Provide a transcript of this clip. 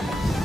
come on.